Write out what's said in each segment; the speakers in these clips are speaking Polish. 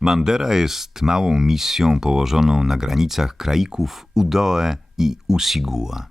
Mandera jest małą misją położoną na granicach kraików Udoe i Usigua.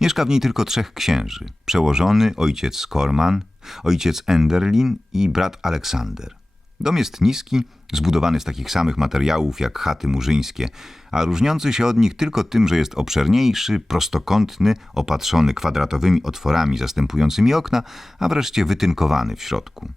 Mieszka w niej tylko trzech księży. Przełożony ojciec Korman, ojciec Enderlin i brat Aleksander. Dom jest niski, zbudowany z takich samych materiałów jak chaty murzyńskie, a różniący się od nich tylko tym, że jest obszerniejszy, prostokątny, opatrzony kwadratowymi otworami zastępującymi okna, a wreszcie wytynkowany w środku.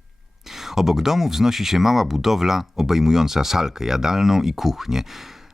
Obok domu wznosi się mała budowla obejmująca salkę jadalną i kuchnię.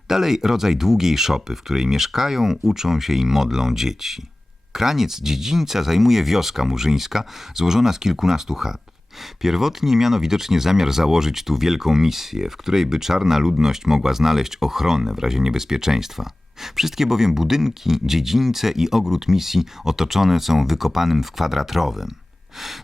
Dalej rodzaj długiej szopy, w której mieszkają, uczą się i modlą dzieci. Kraniec dziedzińca zajmuje wioska murzyńska złożona z kilkunastu chat. Pierwotnie miano widocznie zamiar założyć tu wielką misję, w której by czarna ludność mogła znaleźć ochronę w razie niebezpieczeństwa. Wszystkie bowiem budynki, dziedzińce i ogród misji otoczone są wykopanym w kwadrat.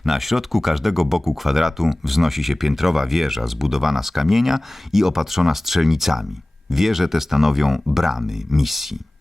Na środku każdego boku kwadratu wznosi się piętrowa wieża zbudowana z kamienia i opatrzona strzelnicami. Wieże te stanowią bramy misji.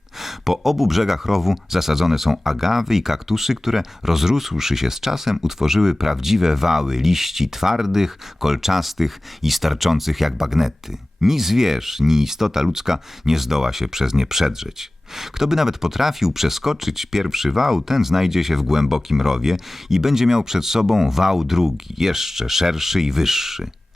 Po obu brzegach rowu zasadzone są agawy i kaktusy, które rozrósłszy się z czasem utworzyły prawdziwe wały liści twardych, kolczastych i starczących jak bagnety. Ni zwierz, ni istota ludzka nie zdoła się przez nie przedrzeć. Kto by nawet potrafił przeskoczyć pierwszy wał, ten znajdzie się w głębokim rowie i będzie miał przed sobą wał drugi, jeszcze szerszy i wyższy.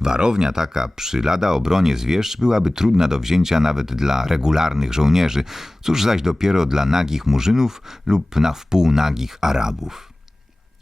Warownia taka przy lada obronie zwierz byłaby trudna do wzięcia nawet dla regularnych żołnierzy, cóż zaś dopiero dla nagich murzynów lub na wpół nagich Arabów.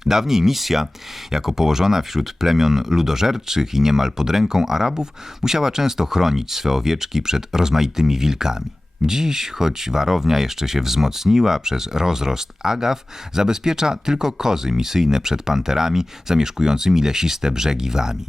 Dawniej misja, jako położona wśród plemion ludożerczych i niemal pod ręką Arabów, musiała często chronić swe owieczki przed rozmaitymi wilkami. Dziś, choć warownia jeszcze się wzmocniła przez rozrost agaw, zabezpiecza tylko kozy misyjne przed panterami zamieszkującymi lesiste brzegi wami.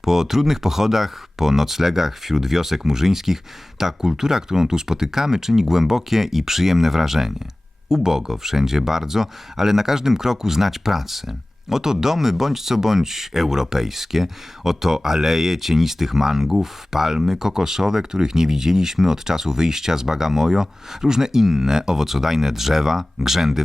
Po trudnych pochodach, po noclegach wśród wiosek murzyńskich, ta kultura, którą tu spotykamy, czyni głębokie i przyjemne wrażenie. Ubogo wszędzie bardzo, ale na każdym kroku znać pracę. Oto domy bądź co bądź europejskie, oto aleje cienistych mangów, palmy kokosowe, których nie widzieliśmy od czasu wyjścia z Bagamojo, różne inne owocodajne drzewa, grzędy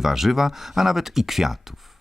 warzywa, a nawet i kwiatów.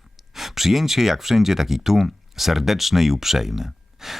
Przyjęcie jak wszędzie, tak i tu, serdeczne i uprzejme.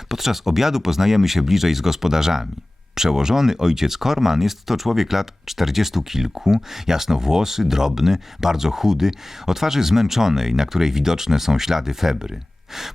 Podczas obiadu poznajemy się bliżej z gospodarzami. Przełożony ojciec Korman jest to człowiek lat czterdziestu kilku, jasnowłosy, drobny, bardzo chudy, o twarzy zmęczonej, na której widoczne są ślady febry.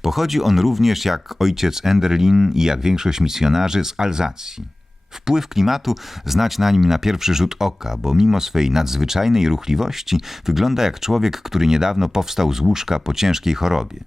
Pochodzi on również jak ojciec Enderlin i jak większość misjonarzy z Alzacji. Wpływ klimatu znać na nim na pierwszy rzut oka, bo mimo swej nadzwyczajnej ruchliwości wygląda jak człowiek, który niedawno powstał z łóżka po ciężkiej chorobie.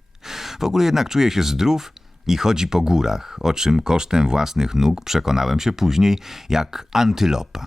W ogóle jednak czuje się zdrów i chodzi po górach, o czym kosztem własnych nóg przekonałem się później jak antylopa.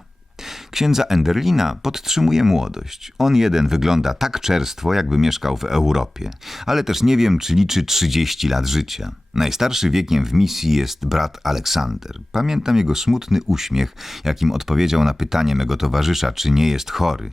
Księdza Enderlina podtrzymuje młodość. On jeden wygląda tak czerstwo, jakby mieszkał w Europie. Ale też nie wiem, czy liczy 30 lat życia. Najstarszy wiekiem w misji jest brat Aleksander. Pamiętam jego smutny uśmiech, jakim odpowiedział na pytanie mego towarzysza, czy nie jest chory.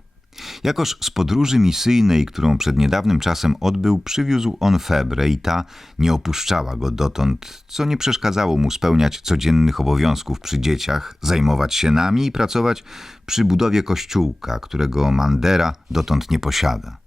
Jakoż z podróży misyjnej, którą przed niedawnym czasem odbył, przywiózł on febrę i ta nie opuszczała go dotąd, co nie przeszkadzało mu spełniać codziennych obowiązków przy dzieciach, zajmować się nami i pracować przy budowie kościółka, którego Mandera dotąd nie posiada.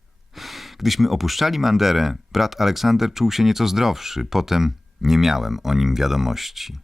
Gdyśmy opuszczali Manderę, brat Aleksander czuł się nieco zdrowszy, potem nie miałem o nim wiadomości.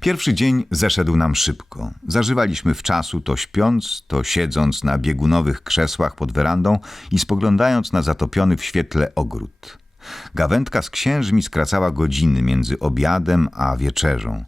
Pierwszy dzień zeszedł nam szybko. Zażywaliśmy w czasu to śpiąc, to siedząc na biegunowych krzesłach pod werandą i spoglądając na zatopiony w świetle ogród. Gawędka z księżmi skracała godziny między obiadem a wieczerzą.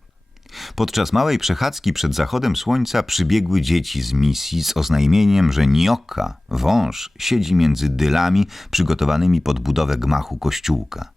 Podczas małej przechadzki przed zachodem słońca przybiegły dzieci z misji z oznajmieniem, że Nioka, wąż, siedzi między dylami przygotowanymi pod budowę gmachu kościółka.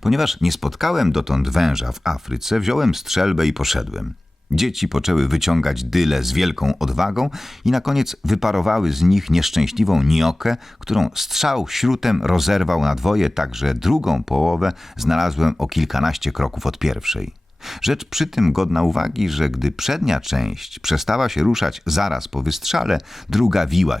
Ponieważ nie spotkałem dotąd węża w Afryce, wziąłem strzelbę i poszedłem. Dzieci poczęły wyciągać dyle z wielką odwagą i na koniec wyparowały z nich nieszczęśliwą niokę, którą strzał śrutem rozerwał na dwoje, tak że drugą połowę znalazłem o kilkanaście kroków od pierwszej. Rzecz przy tym godna uwagi, że gdy przednia część przestała się ruszać zaraz po wystrzale, druga wiła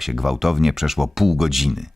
się gwałtownie przeszło pół godziny.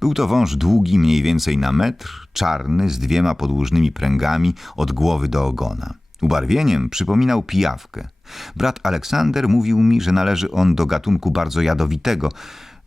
Był to wąż długi mniej więcej na metr, czarny, z dwiema podłużnymi pręgami od głowy do ogona. Ubarwieniem przypominał pijawkę. Brat Aleksander mówił mi, że należy on do gatunku bardzo jadowitego.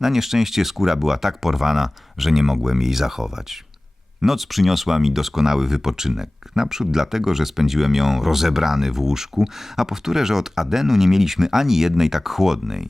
Na nieszczęście skóra była tak porwana, że nie mogłem jej zachować. Noc przyniosła mi doskonały wypoczynek. Naprzód dlatego, że spędziłem ją rozebrany w łóżku, a powtórę, że od Adenu nie mieliśmy ani jednej tak chłodnej.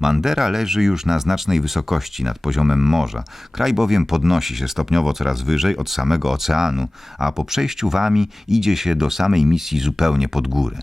Mandera leży już na znacznej wysokości nad poziomem morza. Kraj bowiem podnosi się stopniowo coraz wyżej od samego oceanu, a po przejściu wami idzie się do samej misji zupełnie pod górę.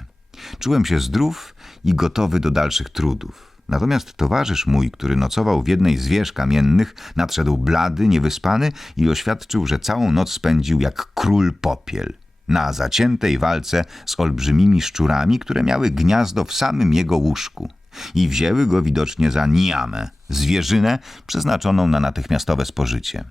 Czułem się zdrów i gotowy do dalszych trudów. Natomiast towarzysz mój, który nocował w jednej z wież kamiennych, nadszedł blady, niewyspany i oświadczył, że całą noc spędził jak król popiel. Na zaciętej walce z olbrzymimi szczurami, które miały gniazdo w samym jego łóżku. I wzięły go widocznie za niamę, zwierzynę przeznaczoną na natychmiastowe spożycie.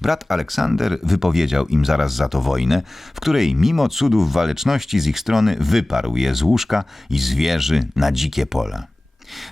Brat Aleksander wypowiedział im zaraz za to wojnę, w której mimo cudów waleczności z ich strony wyparł je z łóżka i zwierzy na dzikie pola.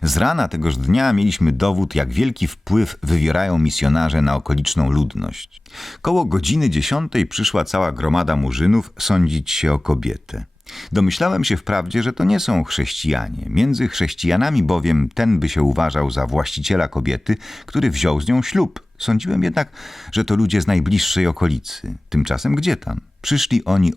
Z rana tegoż dnia mieliśmy dowód, jak wielki wpływ wywierają misjonarze na okoliczną ludność. Koło godziny dziesiątej przyszła cała gromada murzynów sądzić się o kobietę. Domyślałem się wprawdzie, że to nie są chrześcijanie. Między chrześcijanami bowiem ten by się uważał za właściciela kobiety, który wziął z nią ślub. Sądziłem jednak, że to ludzie z najbliższej okolicy. Tymczasem gdzie tam? Przyszli oni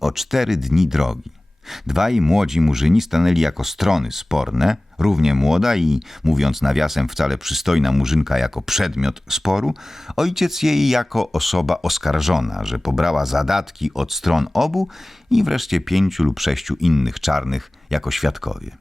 o cztery dni drogi. Dwaj młodzi murzyni stanęli jako strony sporne, równie młoda i, mówiąc nawiasem, wcale przystojna murzynka jako przedmiot sporu, ojciec jej jako osoba oskarżona, że pobrała zadatki od stron obu i wreszcie pięciu lub sześciu innych czarnych jako świadkowie.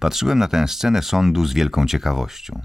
Patrzyłem na tę scenę sądu z wielką ciekawością.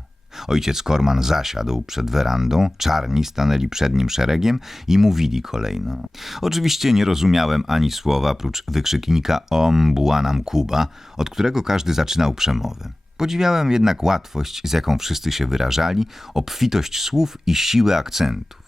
Ojciec Korman zasiadł przed werandą, czarni stanęli przed nim szeregiem i mówili kolejno. Oczywiście nie rozumiałem ani słowa prócz wykrzyknika Om Buanam Kuba, od którego każdy zaczynał przemowę. Podziwiałem jednak łatwość, z jaką wszyscy się wyrażali, obfitość słów i siłę akcentów.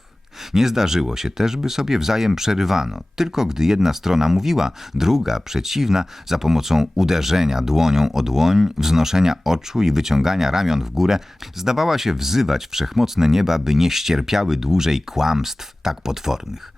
Nie zdarzyło się też, by sobie wzajem przerywano. Tylko gdy jedna strona mówiła, druga, przeciwna, za pomocą uderzenia dłonią o dłoń, wznoszenia oczu i wyciągania ramion w górę, zdawała się wzywać wszechmocne nieba, by nie ścierpiały dłużej kłamstw tak potwornych.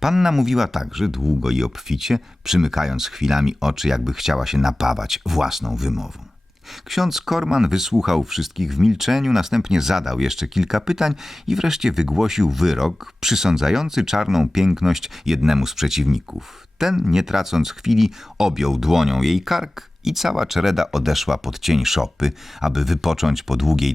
Panna mówiła także długo i obficie, przymykając chwilami oczy, jakby chciała się napawać własną wymową. Ksiądz Korman wysłuchał wszystkich w milczeniu, następnie zadał jeszcze kilka pytań i wreszcie wygłosił wyrok przysądzający czarną piękność jednemu z przeciwników. Ten, nie tracąc chwili, objął dłonią jej kark i cała czereda odeszła pod cień szopy, aby wypocząć po długiej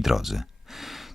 drodze.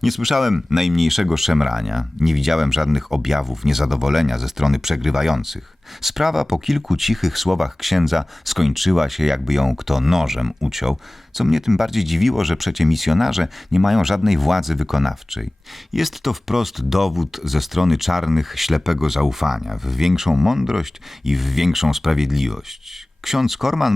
Nie słyszałem najmniejszego szemrania, nie widziałem żadnych objawów niezadowolenia ze strony przegrywających. Sprawa po kilku cichych słowach księdza skończyła się, jakby ją kto nożem uciął, co mnie tym bardziej dziwiło, że przecie misjonarze nie mają żadnej władzy wykonawczej. Jest to wprost dowód ze strony czarnych ślepego zaufania w większą mądrość i w większą sprawiedliwość. Ksiądz Korman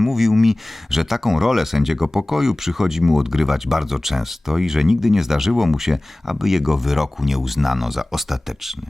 mówił mi, że taką rolę sędziego pokoju przychodzi mu odgrywać bardzo często i że nigdy nie zdarzyło mu się, aby jego wyroku nie uznano za ostateczny.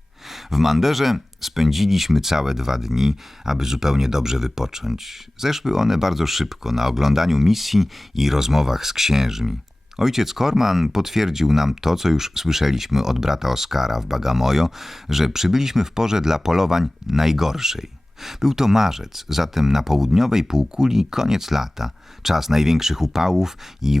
W Manderze spędziliśmy całe dwa dni, aby zupełnie dobrze wypocząć. Zeszły one bardzo szybko na oglądaniu misji i rozmowach z księżmi. Ojciec Korman potwierdził nam to, co już słyszeliśmy od brata Oskara w Bagamojo, że przybyliśmy w porze dla polowań najgorszej. Był to marzec, zatem na południowej półkuli koniec lata, czas największych upałów i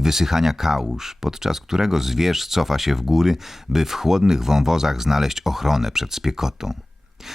wysychania kałuż, podczas którego zwierz cofa się w góry, by w chłodnych wąwozach znaleźć ochronę przed spiekotą.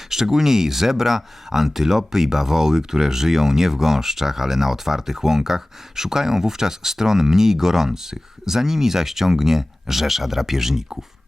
Szczególnie zebra, antylopy i bawoły, które żyją nie w gąszczach, ale na otwartych łąkach, szukają wówczas stron mniej gorących. Za nimi zaś ciągnie rzesza drapieżników.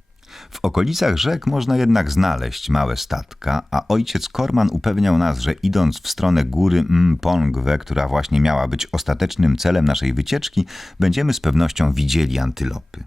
W okolicach rzek można jednak znaleźć małe statka, a ojciec Korman upewniał nas, że idąc w stronę góry Mpongwe, która właśnie miała być ostatecznym celem naszej wycieczki, będziemy z pewnością widzieli antylopy.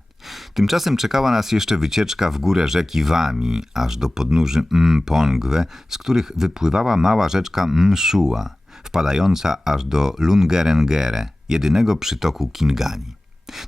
Tymczasem czekała nas jeszcze wycieczka w górę rzeki Wami, aż do podnóży Mpongwe, z których wypływała mała rzeczka Mshua, wpadająca aż do Lungerengere, jedynego przytoku Kingani.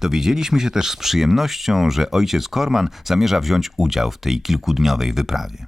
Dowiedzieliśmy się też z przyjemnością, że ojciec Korman zamierza wziąć udział w tej kilkudniowej wyprawie.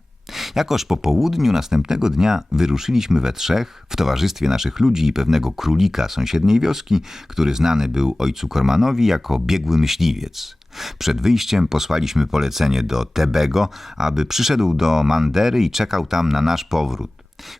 Jakoż po południu następnego dnia wyruszyliśmy we trzech w towarzystwie naszych ludzi i pewnego królika sąsiedniej wioski, który znany był ojcu Kormanowi jako biegły myśliwiec. Przed wyjściem posłaliśmy polecenie do Tebego, aby przyszedł do Mandery i czekał tam na nasz powrót.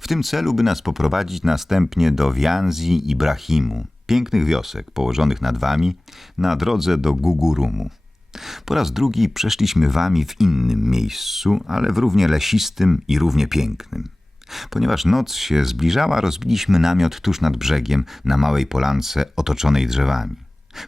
W tym celu, by nas poprowadzić następnie do Wianzi i Brahimu pięknych wiosek położonych nad wami na drodze do Gugurumu. Po raz drugi przeszliśmy wami w innym miejscu, ale w równie lesistym i równie pięknym. Ponieważ noc się zbliżała, rozbiliśmy namiot tuż nad brzegiem na małej polance otoczonej drzewami.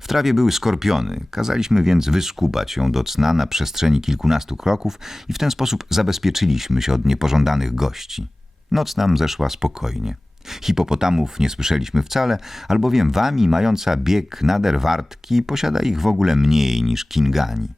W trawie były skorpiony, kazaliśmy więc wyskubać ją do cna na przestrzeni kilkunastu kroków i w ten sposób zabezpieczyliśmy się od niepożądanych gości. Noc nam zeszła spokojnie. Hipopotamów nie słyszeliśmy wcale, albowiem wami mająca bieg nader wartki posiada ich w ogóle mniej niż kingani.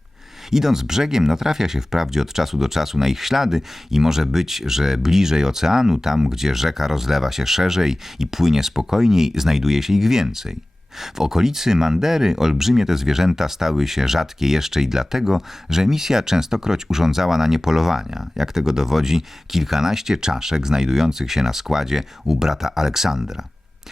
Idąc brzegiem natrafia się wprawdzie od czasu do czasu na ich ślady i może być, że bliżej oceanu, tam gdzie rzeka rozlewa się szerzej i płynie spokojniej, znajduje się ich więcej. W okolicy Mandery olbrzymie te zwierzęta stały się rzadkie jeszcze i dlatego, że misja częstokroć urządzała na nie polowania, jak tego dowodzi kilkanaście czaszek znajdujących się na składzie u brata Aleksandra.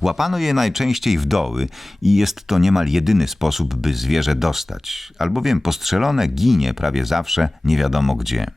Łapano je najczęściej w doły i jest to niemal jedyny sposób, by zwierzę dostać, albowiem postrzelone ginie prawie zawsze nie wiadomo gdzie.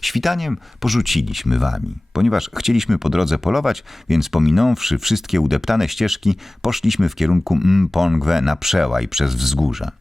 Świtaniem porzuciliśmy wami, ponieważ chcieliśmy po drodze polować, więc pominąwszy wszystkie udeptane ścieżki, poszliśmy w kierunku Mpongwe na przełaj przez wzgórza.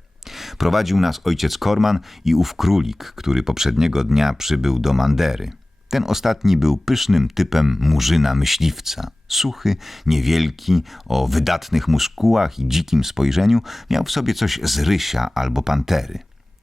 Prowadził nas ojciec Korman i ów królik, który poprzedniego dnia przybył do Mandery. Ten ostatni był pysznym typem murzyna myśliwca. Suchy, niewielki, o wydatnych muskułach i dzikim spojrzeniu, miał w sobie coś z rysia albo pantery.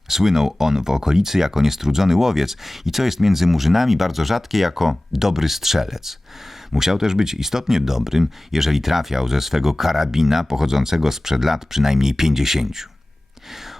Słynął on w okolicy jako niestrudzony łowiec i co jest między murzynami bardzo rzadkie jako dobry strzelec. Musiał też być istotnie dobrym, jeżeli trafiał ze swego karabina pochodzącego sprzed lat przynajmniej pięćdziesięciu.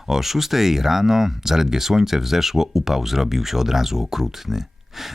O szóstej rano, zaledwie słońce wzeszło, upał zrobił się od razu okrutny.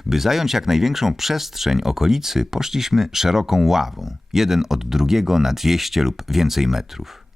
By zająć jak największą przestrzeń okolicy, poszliśmy szeroką ławą, jeden od drugiego na dwieście lub więcej metrów.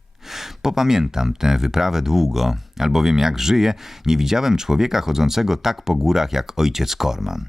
Popamiętam tę wyprawę długo, albowiem jak żyję, nie widziałem człowieka chodzącego tak po górach jak ojciec Korman.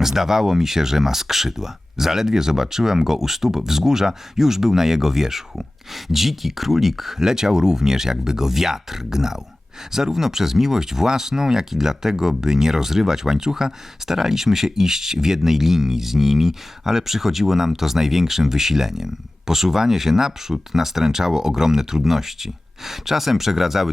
Zdawało mi się, że ma skrzydła. Zaledwie zobaczyłem go u stóp wzgórza, już był na jego wierzchu. Dziki królik leciał również, jakby go wiatr gnał. Zarówno przez miłość własną, jak i dlatego, by nie rozrywać łańcucha, staraliśmy się iść w jednej linii z nimi, ale przychodziło nam to z największym wysileniem. Posuwanie się naprzód nastręczało ogromne trudności. Czasem przegradzały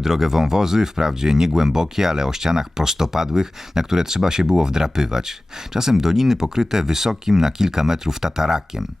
drogę wąwozy, wprawdzie niegłębokie, ale o ścianach prostopadłych, na które trzeba się było wdrapywać. Czasem doliny pokryte wysokim na kilka metrów tatarakiem.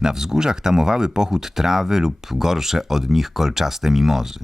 Na wzgórzach tamowały pochód trawy lub gorsze od nich kolczaste mimozy.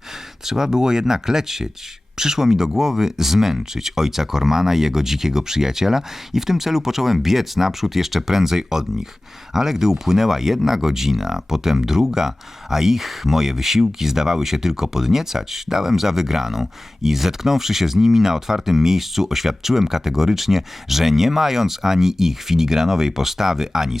Trzeba było jednak lecieć. Przyszło mi do głowy zmęczyć ojca Kormana i jego dzikiego przyjaciela i w tym celu począłem biec naprzód jeszcze prędzej od nich. Ale gdy upłynęła jedna godzina, potem druga, a ich, moje wysiłki zdawały się tylko podniecać, dałem za wygraną i zetknąwszy się z nimi na otwartym miejscu oświadczyłem kategorycznie, że nie mając ani ich filigranowej postawy, ani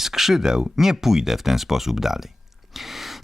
skrzydeł, nie pójdę w ten sposób dalej.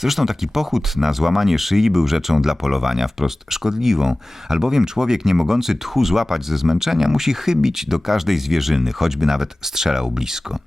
Zresztą taki pochód na złamanie szyi był rzeczą dla polowania wprost szkodliwą, albowiem człowiek nie mogący tchu złapać ze zmęczenia musi chybić do każdej zwierzyny, choćby nawet strzelał blisko.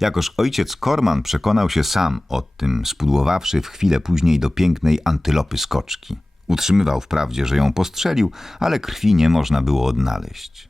Jakoż ojciec Korman przekonał się sam o tym, spudłowawszy w chwilę później do pięknej antylopy skoczki. Utrzymywał wprawdzie, że ją postrzelił, ale krwi nie można było odnaleźć.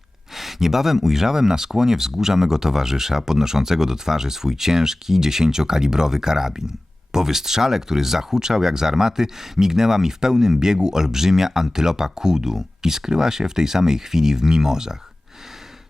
Niebawem ujrzałem na skłonie wzgórza mego towarzysza, podnoszącego do twarzy swój ciężki, dziesięciokalibrowy karabin. Po wystrzale, który zahuczał jak z armaty, mignęła mi w pełnym biegu olbrzymia antylopa kudu i skryła się w tej samej chwili w mimozach.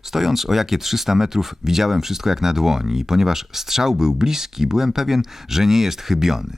Stojąc o jakie 300 metrów, widziałem wszystko jak na dłoni i ponieważ strzał był bliski, byłem pewien, że nie jest chybiony.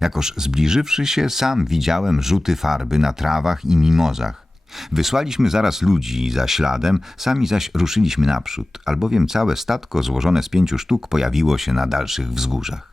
Jakoż zbliżywszy się, sam widziałem rzuty farby na trawach i mimozach. Wysłaliśmy zaraz ludzi za śladem, sami zaś ruszyliśmy naprzód, albowiem całe statko złożone z pięciu sztuk pojawiło się na dalszych wzgórzach.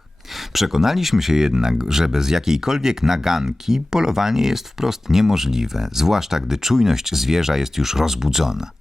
Przekonaliśmy się jednak, że bez jakiejkolwiek naganki polowanie jest wprost niemożliwe, zwłaszcza gdy czujność zwierza jest już rozbudzona.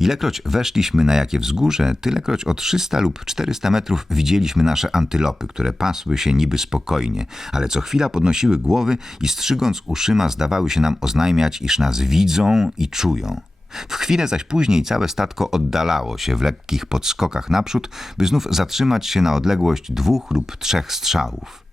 Ilekroć weszliśmy na jakie wzgórze, tylekroć o 300 lub 400 metrów widzieliśmy nasze antylopy, które pasły się niby spokojnie, ale co chwila podnosiły głowy i strzygąc uszyma zdawały się nam oznajmiać, iż nas widzą i czują. W chwilę zaś później całe statko oddalało się w lekkich podskokach naprzód, by znów zatrzymać się na odległość dwóch lub trzech strzałów.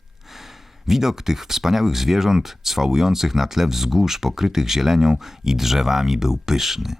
Widok tych wspaniałych zwierząt cwałujących na tle wzgórz pokrytych zielenią i drzewami był pyszny.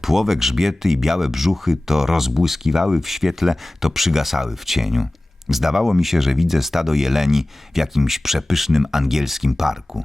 Płowe grzbiety i białe brzuchy to rozbłyskiwały w świetle, to przygasały w cieniu. Zdawało mi się, że widzę stado jeleni w jakimś przepysznym angielskim parku.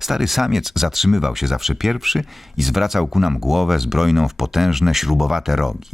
Stary samiec zatrzymywał się zawsze pierwszy i zwracał ku nam głowę zbrojną w potężne, śrubowate rogi.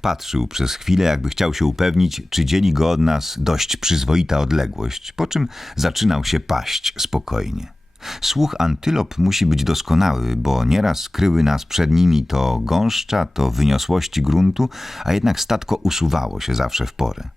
Patrzył przez chwilę, jakby chciał się upewnić, czy dzieli go od nas dość przyzwoita odległość, po czym zaczynał się paść spokojnie. Słuch antylop musi być doskonały, bo nieraz kryły nas przed nimi to gąszcza, to wyniosłości gruntu, a jednak statko usuwało się zawsze w porę.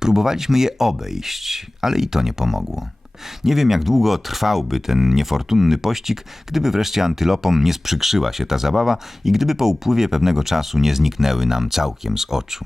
Próbowaliśmy je obejść, ale i to nie pomogło. Nie wiem, jak długo trwałby ten niefortunny pościg, gdyby wreszcie antylopom nie sprzykrzyła się ta zabawa i gdyby po upływie pewnego czasu nie zniknęły nam całkiem z oczu.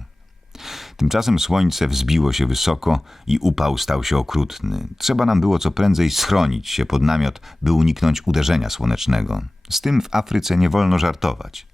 Tymczasem słońce wzbiło się wysoko i upał stał się okrutny. Trzeba nam było co prędzej schronić się pod namiot, by uniknąć uderzenia słonecznego. Z tym w Afryce nie wolno żartować.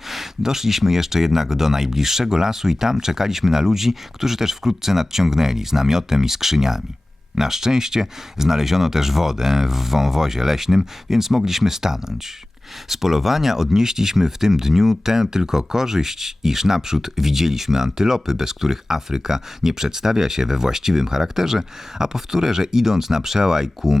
Doszliśmy jeszcze jednak do najbliższego lasu i tam czekaliśmy na ludzi, którzy też wkrótce nadciągnęli z namiotem i skrzyniami. Na szczęście znaleziono też wodę w wąwozie leśnym, więc mogliśmy stanąć. Z polowania odnieśliśmy w tym dniu tę tylko korzyść, iż naprzód widzieliśmy antylopy, bez których Afryka nie przedstawia się we właściwym charakterze, a powtórę, że idąc na przełaj ku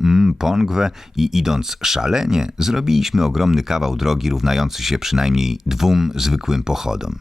Mpongwe i idąc szalenie, zrobiliśmy ogromny kawał drogi równający się przynajmniej dwóm zwykłym pochodom.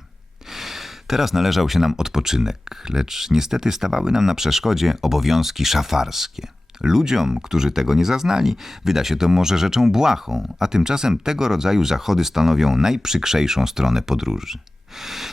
Teraz należał się nam odpoczynek, lecz niestety stawały nam na przeszkodzie obowiązki szafarskie. Ludziom, którzy tego nie zaznali, wyda się to może rzeczą błahą, a tymczasem tego rodzaju zachody stanowią najprzykrzejszą stronę podróży.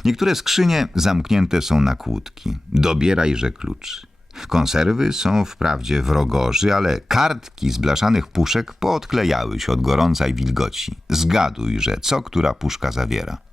Niektóre skrzynie zamknięte są na kłódki. Dobierajże klucz. Konserwy są wprawdzie w rogoży, ale kartki z blaszanych puszek poodklejały się od gorąca i wilgoci. Zgaduj, że co która puszka zawiera.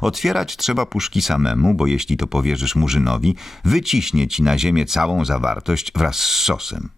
Otwierać trzeba puszki samemu, bo jeśli to powierzysz murzynowi, wyciśnie ci na ziemię całą zawartość wraz z sosem.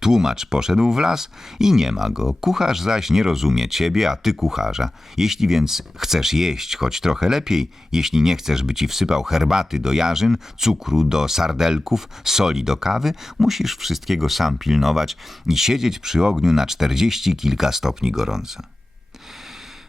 Tłumacz poszedł w las i nie ma go. Kucharz zaś nie rozumie ciebie, a ty kucharza. Jeśli więc chcesz jeść choć trochę lepiej, jeśli nie chcesz, by ci wsypał herbaty do jarzyn, cukru do sardelków, soli do kawy, musisz wszystkiego sam pilnować i siedzieć przy ogniu na czterdzieści kilka stopni gorąca.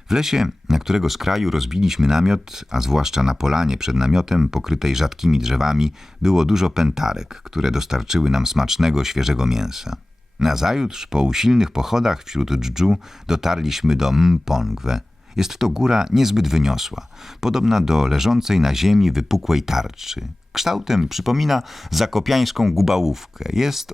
W lesie, na którego skraju rozbiliśmy namiot, a zwłaszcza na polanie przed namiotem pokrytej rzadkimi drzewami, było dużo pętarek, które dostarczyły nam smacznego, świeżego mięsa. Nazajutrz, po usilnych pochodach wśród dżdżu, dotarliśmy do Mpongwe. Jest to góra niezbyt wyniosła, podobna do leżącej na ziemi wypukłej tarczy. Kształtem przypomina zakopiańską gubałówkę. Jest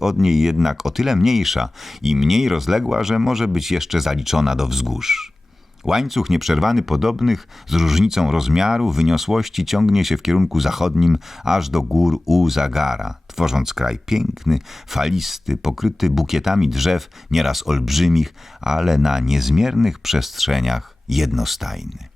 od niej jednak o tyle mniejsza i mniej rozległa, że może być jeszcze zaliczona do wzgórz. Łańcuch nieprzerwany podobnych z różnicą rozmiaru, wyniosłości ciągnie się w kierunku zachodnim aż do gór Uzagara, tworząc kraj piękny, falisty, pokryty bukietami drzew, nieraz olbrzymich, ale na niezmiernych przestrzeniach jednostajny.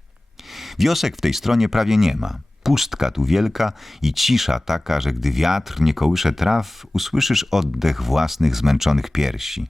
Wiosek w tej stronie prawie nie ma. Pustka tu wielka i cisza taka, że gdy wiatr nie kołysze traw, usłyszysz oddech własnych zmęczonych piersi.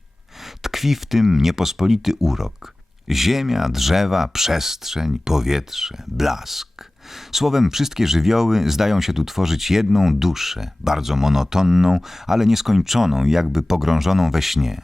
Tkwi w tym niepospolity urok – Ziemia, drzewa, przestrzeń, powietrze, blask. Słowem, wszystkie żywioły zdają się tu tworzyć jedną duszę, bardzo monotonną, ale nieskończoną, jakby pogrążoną we śnie.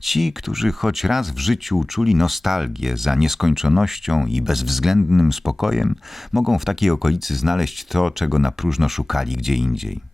Ci, którzy choć raz w życiu czuli nostalgię za nieskończonością i bezwzględnym spokojem, mogą w takiej okolicy znaleźć to, czego na próżno szukali gdzie indziej.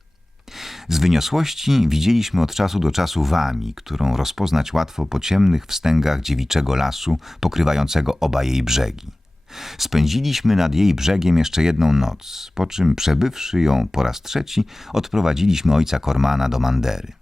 Z wyniosłości widzieliśmy od czasu do czasu wami, którą rozpoznać łatwo po ciemnych wstęgach dziewiczego lasu pokrywającego oba jej brzegi. Spędziliśmy nad jej brzegiem jeszcze jedną noc, po czym przebywszy ją po raz trzeci, odprowadziliśmy ojca Kormana do Mandery.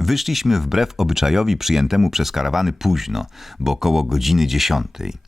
Wyszliśmy wbrew obyczajowi przyjętemu przez karawany późno, bo około godziny dziesiątej.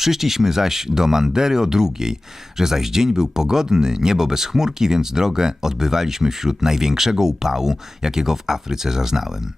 Przyszliśmy zaś do Mandery o drugiej, że zaś dzień był pogodny, niebo bez chmurki, więc drogę odbywaliśmy wśród największego upału, jakiego w Afryce zaznałem.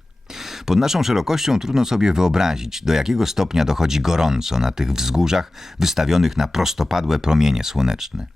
Pod naszą szerokością trudno sobie wyobrazić, do jakiego stopnia dochodzi gorąco na tych wzgórzach wystawionych na prostopadłe promienie słoneczne.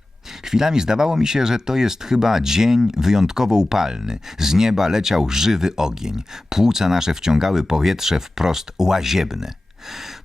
Chwilami zdawało mi się, że to jest chyba dzień wyjątkowo upalny. Z nieba leciał żywy ogień. Płuca nasze wciągały powietrze wprost łaziebne.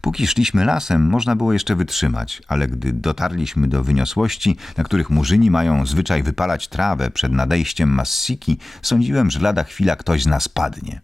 Póki szliśmy lasem, można było jeszcze wytrzymać, ale gdy dotarliśmy do wyniosłości, na których murzyni mają zwyczaj wypalać trawę przed nadejściem massiki, sądziłem, że lada chwila ktoś z nas padnie.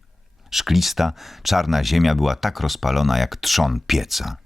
Szklista, czarna ziemia była tak rozpalona jak trzon pieca.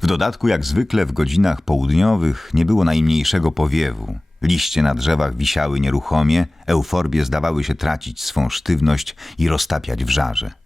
W dodatku, jak zwykle w godzinach południowych, nie było najmniejszego powiewu. Liście na drzewach wisiały nieruchomie, euforbie zdawały się tracić swą sztywność i roztapiać w żarze.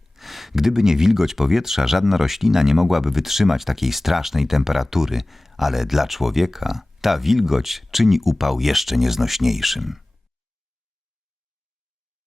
Gdyby nie wilgoć powietrza, żadna roślina nie mogłaby wytrzymać takiej strasznej temperatury, ale dla człowieka ta wilgoć czyni upał jeszcze nieznośniejszym.